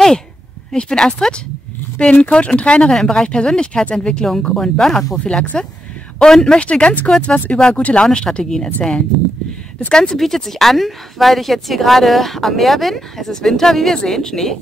Hey, ich bin Astrid, bin Coach und Trainerin im Bereich Persönlichkeitsentwicklung und Burnout-Prophylaxe und möchte ganz kurz was über gute Laune-Strategien erzählen. Das Ganze bietet sich an, weil ich jetzt hier gerade am Meer bin. Es ist Winter, wie wir sehen, Schnee.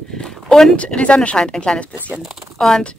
Und die Sonne scheint ein kleines bisschen. Und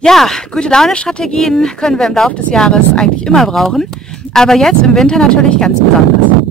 ja, gute Laune-Strategien können wir im Laufe des Jahres eigentlich immer brauchen. Aber jetzt im Winter natürlich ganz besonders.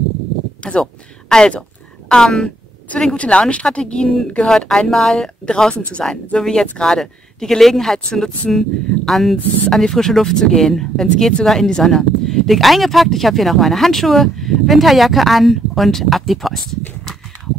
So, also, ähm, zu den gute Laune Strategien gehört einmal draußen zu sein, so wie jetzt gerade. Die Gelegenheit zu nutzen, ans, an die frische Luft zu gehen, wenn es geht sogar in die Sonne. Dick eingepackt, ich habe hier noch meine Handschuhe, Winterjacke an und ab die Post.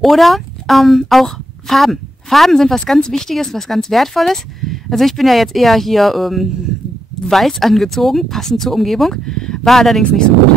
Oder ähm, auch Farben. Farben sind was ganz Wichtiges, was ganz Wertvolles. Also ich bin ja jetzt eher hier ähm, weiß angezogen, passend zur Umgebung, war allerdings nicht so gut.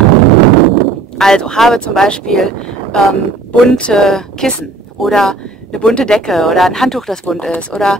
Also habe zum Beispiel ähm, bunte Kissen oder eine bunte Decke oder ein Handtuch, das bunt ist oder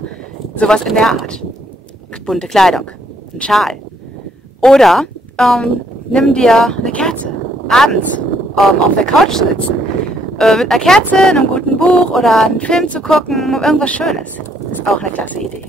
sowas in der Art. Bunte Kleidung, ein Schal. Oder ähm, nimm dir eine Kerze, abends ähm, auf der Couch zu sitzen. Äh, mit einer Kerze, einem guten Buch oder einen Film zu gucken, irgendwas Schönes. Ist auch eine klasse Idee.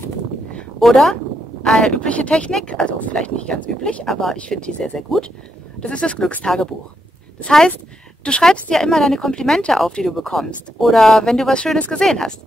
Oder eine übliche Technik, also vielleicht nicht ganz üblich, aber ich finde die sehr, sehr gut. Das ist das Glückstagebuch. Das heißt, du schreibst dir immer deine Komplimente auf, die du bekommst. Oder wenn du was Schönes gesehen hast.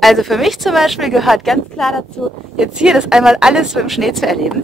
Also für mich zum Beispiel gehört ganz klar dazu, jetzt hier das einmal alles so im Schnee zu erleben.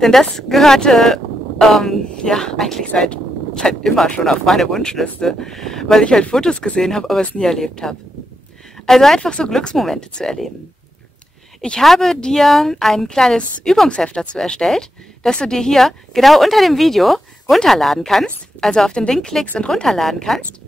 Denn das gehörte ähm, ja eigentlich seit, seit immer schon auf meine Wunschliste, weil ich halt Fotos gesehen habe, aber es nie erlebt habe. Also einfach so Glücksmomente zu erleben. Ich habe dir ein kleines Übungsheft dazu erstellt, dass du dir hier genau unter dem Video runterladen kannst, also auf den Link klickst und runterladen kannst.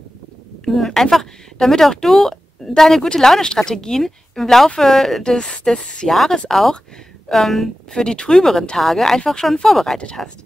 Hm, einfach, damit auch du deine gute Laune-Strategien im Laufe des, des Jahres auch ähm, für die trüberen Tage einfach schon vorbereitet hast.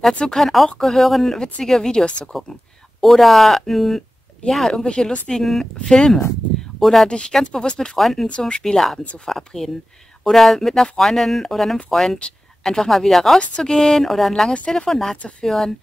Dazu kann auch gehören, witzige Videos zu gucken oder ja, irgendwelche lustigen Filme oder dich ganz bewusst mit Freunden zum Spieleabend zu verabreden oder mit einer Freundin oder einem Freund einfach mal wieder rauszugehen oder ein langes Telefonat zu führen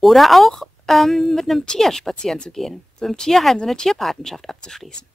oder auch ähm, mit einem Tier spazieren zu gehen, so im Tierheim so eine Tierpatenschaft abzuschließen.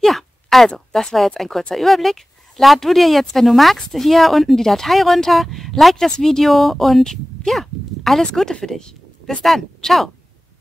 Ja, also, das war jetzt ein kurzer Überblick. Lad du dir jetzt, wenn du magst, hier unten die Datei runter, like das Video und ja, alles Gute für dich. Bis dann. Ciao.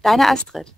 Deine Astrid.